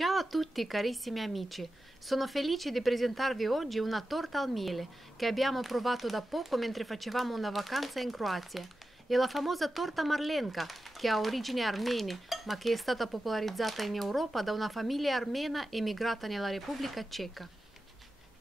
Ciao a tutti carissimi amici, sono felice di presentarvi oggi una torta al miele che abbiamo provato da poco mentre facevamo una vacanza in Croazia. È la famosa torta marlenka che ha origini armene ma che è stata popolarizzata in Europa da una famiglia armena emigrata nella Repubblica Ceca.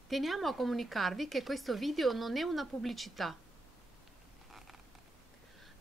Teniamo a comunicarvi che questo video non è una pubblicità.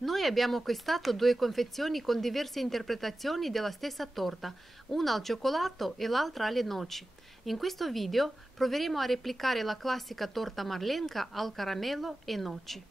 Noi abbiamo acquistato due confezioni con diverse interpretazioni della stessa torta, una al cioccolato e l'altra alle noci. In questo video proveremo a replicare la classica torta marlenka al caramello e noci.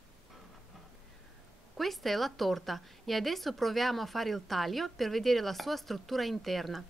Questa è la torta e adesso proviamo a fare il taglio per vedere la sua struttura interna.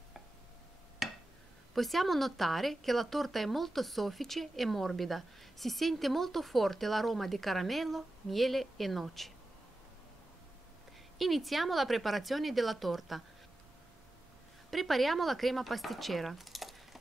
Possiamo notare che la torta è molto soffice e morbida, si sente molto forte l'aroma di caramello, miele e noci. Iniziamo la preparazione della torta. Prepariamo la crema pasticcera.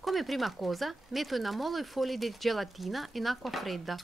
Come prima cosa metto in ammollo i fogli di gelatina in acqua fredda.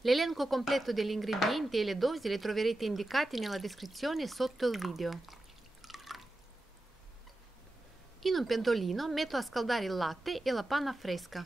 L'elenco completo degli ingredienti e le dosi le troverete indicati nella descrizione sotto il video. In un pentolino metto a scaldare il latte e la panna fresca.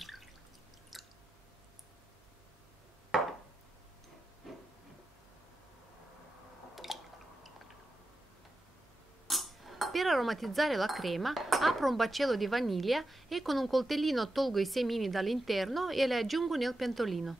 Per aromatizzare la crema apro un baccello di vaniglia e con un coltellino tolgo i semini dall'interno e le aggiungo nel pentolino.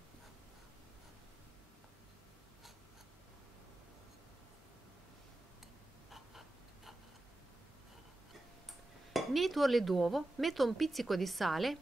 Nei tuorli d'uovo metto un pizzico di sale,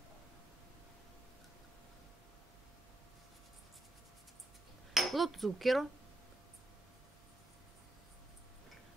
lo zucchero,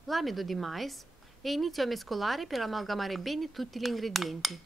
l'amido di mais e inizio a mescolare per amalgamare bene tutti gli ingredienti.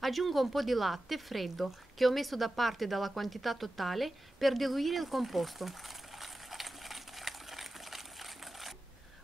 Aggiungo un po' di latte freddo che ho messo da parte dalla quantità totale per diluire il composto.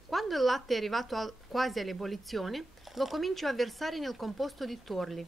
Quando il latte è arrivato quasi all'ebollizione, lo comincio a versare nel composto di torli.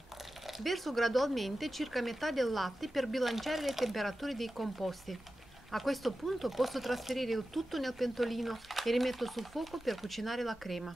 Verso gradualmente circa metà del latte per bilanciare le temperature dei composti. A questo punto posso trasferire il tutto nel pentolino e rimetto sul fuoco per cucinare la crema.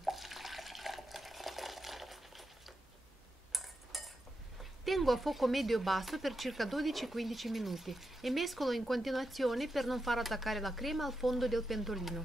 Tengo a fuoco medio-basso per circa 12-15 minuti e mescolo in continuazione per non far attaccare la crema al fondo del pentolino.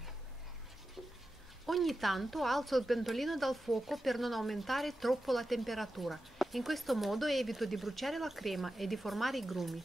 Ogni tanto alzo il pentolino dal fuoco per non aumentare troppo la temperatura. In questo modo evito di bruciare la crema e di formare i grumi.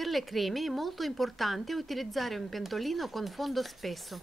Per le creme è molto importante utilizzare un pentolino con fondo spesso.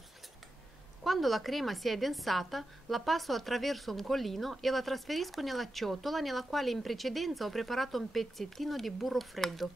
Quando la crema si è addensata, la passo attraverso un collino e la trasferisco nella ciotola nella quale in precedenza ho preparato un pezzettino di burro freddo.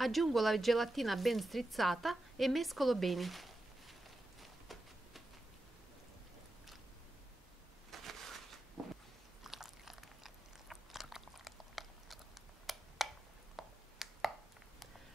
Aggiungo la gelatina ben strizzata e mescolo bene.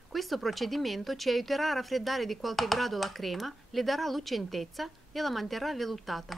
Questo procedimento ci aiuterà a raffreddare di qualche grado la crema, le darà lucentezza e la manterrà vellutata.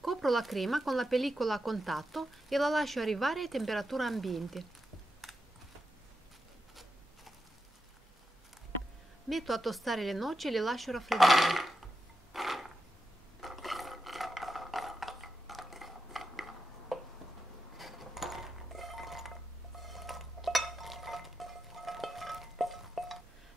Copro la crema con la pellicola a contatto e la lascio arrivare a temperatura ambiente. Metto a tostare le noci e le lascio raffreddare.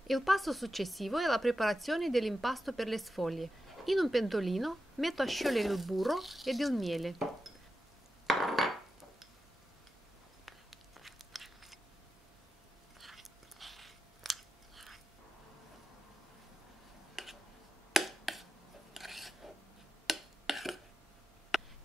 Il passo successivo è la preparazione dell'impasto per le sfoglie. In un pentolino metto a sciogliere il burro ed il miele.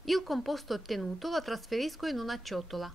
Il composto ottenuto lo trasferisco in una ciotola.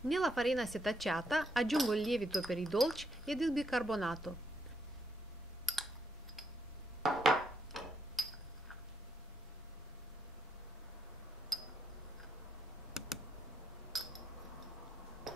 Nella farina setacciata aggiungo il lievito per i dolci ed il bicarbonato.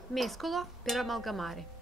Mescolo per amalgamare.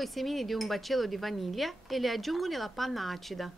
Tolgo i semini di un baccello di vaniglia e li aggiungo nella panna acida.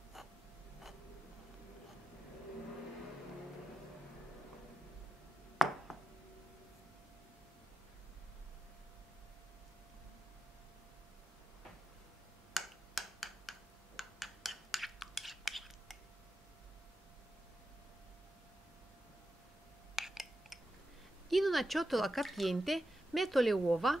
In una ciotola capiente metto le uova,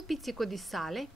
un pizzico di sale,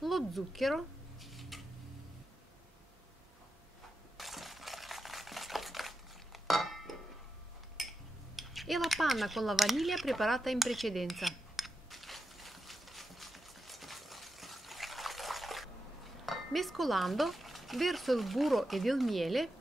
lo zucchero, e la panna con la vaniglia preparata in precedenza. Mescolando, verso il burro ed il miele,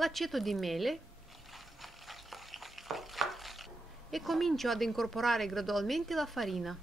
l'aceto di mele e comincio ad incorporare gradualmente la farina.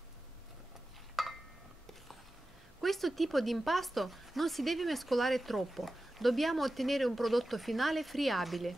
Questo tipo di impasto non si deve mescolare troppo, dobbiamo ottenere un prodotto finale friabile.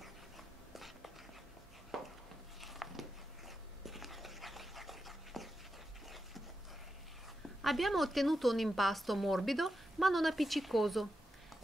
Abbiamo ottenuto un impasto morbido ma non appiccicoso.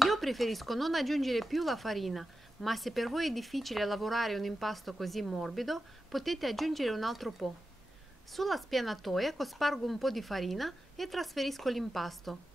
Io preferisco non aggiungere più la farina, ma se per voi è difficile lavorare un impasto così morbido, potete aggiungere un altro po'. Sulla spianatoia cospargo un po' di farina e trasferisco l'impasto.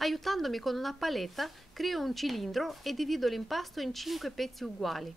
Aiutandomi con una paletta, creo un cilindro e divido l'impasto in 5 pezzi uguali.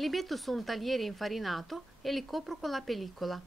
Li metto su un tagliere infarinato e li copro con la pellicola.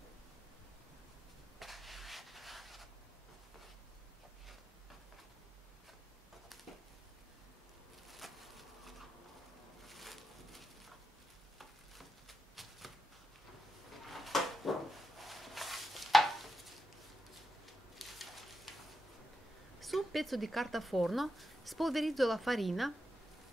Su un pezzo di carta forno spolverizzo la farina,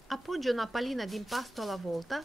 appoggio una pallina di impasto alla volta,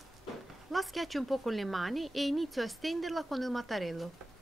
la schiaccio un po' con le mani e inizio a stenderla con il mattarello.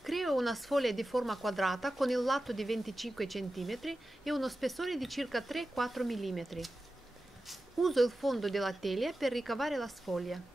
Creo una sfoglia di forma quadrata con il lato di 25 cm e uno spessore di circa 3-4 mm. Uso il fondo della teglia per ricavare la sfoglia.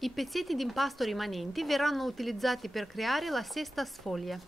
I pezzetti di impasto rimanenti verranno utilizzati per creare la sesta sfoglia.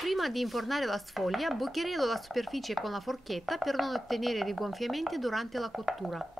Prima di infornare la sfoglia, bucherello la superficie con la forchetta per non ottenere rigonfiamenti durante la cottura.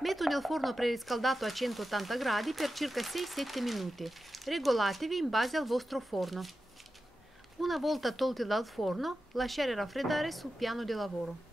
Metto nel forno preriscaldato a 180 gradi per circa 6-7 minuti. Regolatevi in base al vostro forno. Una volta tolti dal forno, lasciare raffreddare sul piano di lavoro.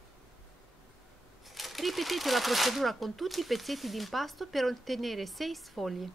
Ripetete la procedura con tutti i pezzetti di impasto per ottenere 6 sfoglie.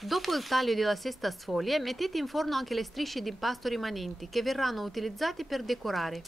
Dopo il taglio della sesta sfoglia, mettete in forno anche le strisce di impasto rimanenti che verranno utilizzate per decorare.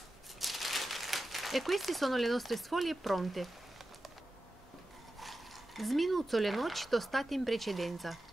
E queste sono le nostre sfoglie pronte. Sminuzzo le noci tostate in precedenza.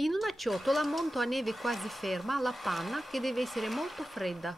In una ciotola monto a neve quasi ferma la panna che deve essere molto fredda.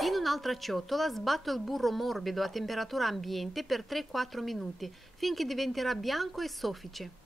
In un'altra ciotola sbatto il burro morbido a temperatura ambiente per 3-4 minuti finché diventerà bianco e soffice.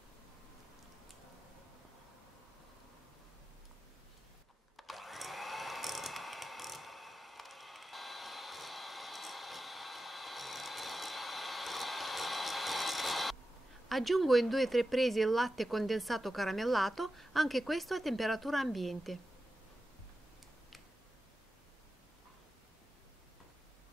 Aggiungo in 2-3 prese il latte condensato caramellato, anche questo a temperatura ambiente.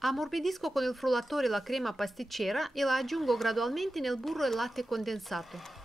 Ammorbidisco con il frullatore la crema pasticcera e la aggiungo gradualmente nel burro e latte condensato.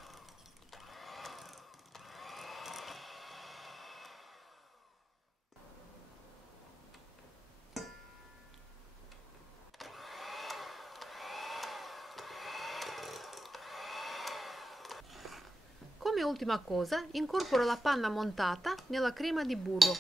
Come ultima cosa, incorporo la panna montata nella crema di burro.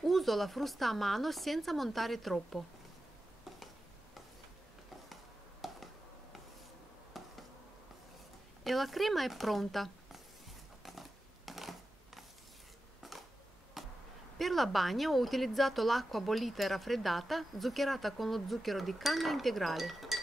Uso la frusta a mano senza montare troppo. e la crema è pronta. Per la bagna ho utilizzato l'acqua bollita e raffreddata, zuccherata con lo zucchero di canna integrale.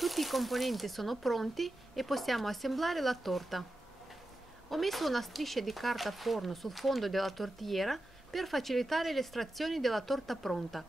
Tutti i componenti sono pronti e possiamo assemblare la torta. Ho messo una striscia di carta forno sul fondo della tortigliera per facilitare l'estrazione della torta pronta.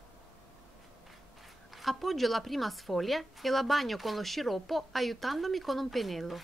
Appoggio la prima sfoglia e la bagno con lo sciroppo aiutandomi con un pennello.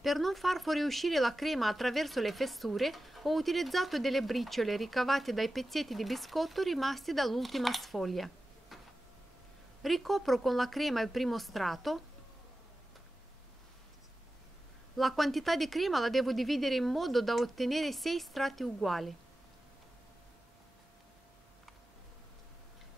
Per non far fuoriuscire la crema attraverso le fessure, ho utilizzato delle briciole ricavate dai pezzetti di biscotto rimasti dall'ultima sfoglia. Ricopro con la crema il primo strato la quantità di crema la devo dividere in modo da ottenere 6 strati uguali.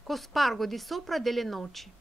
Cospargo di sopra delle noci.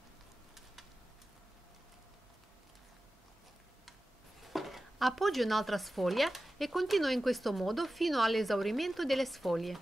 Appoggio un'altra sfoglia e continuo in questo modo fino all'esaurimento delle sfoglie.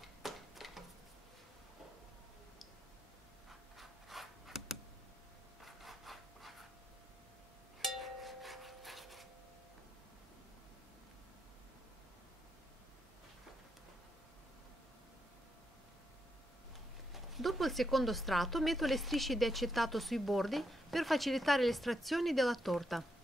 Dopo il secondo strato metto le strisce di acetato sui bordi per facilitare l'estrazione della torta.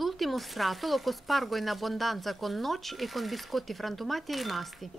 L'ultimo strato lo cospargo in abbondanza con noci e con biscotti frantumati rimasti.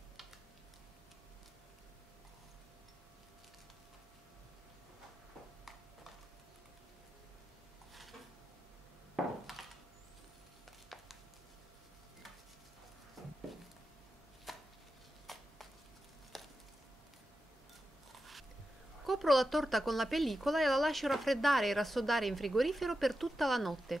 Copro la torta con la pellicola e la lascio raffreddare e rassodare in frigorifero per tutta la notte.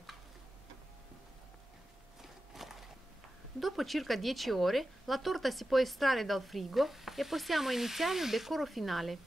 Dopo circa 10 ore la torta si può estrarre dal frigo e possiamo iniziare il decoro finale.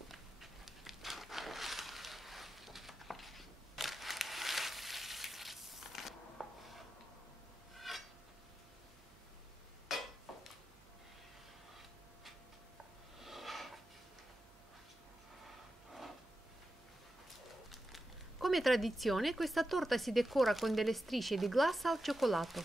Come tradizione, questa torta si decora con delle strisce di glassa al cioccolato.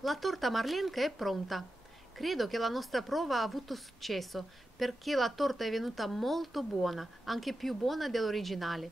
La torta marlenca è pronta. Credo che la nostra prova ha avuto successo perché la torta è venuta molto buona, anche più buona dell'originale.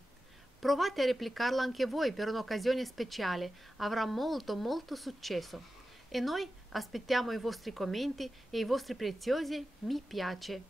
Provate a replicarla anche voi per un'occasione speciale, avrà molto molto successo e noi aspettiamo i vostri commenti e i vostri preziosi mi piace.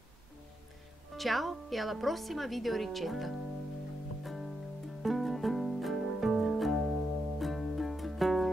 Ciao e alla prossima video ricetta!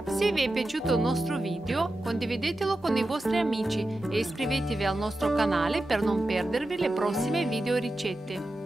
Se vi è piaciuto il nostro video, condividetelo con i vostri amici e iscrivetevi al nostro canale per non perdervi le prossime video ricette.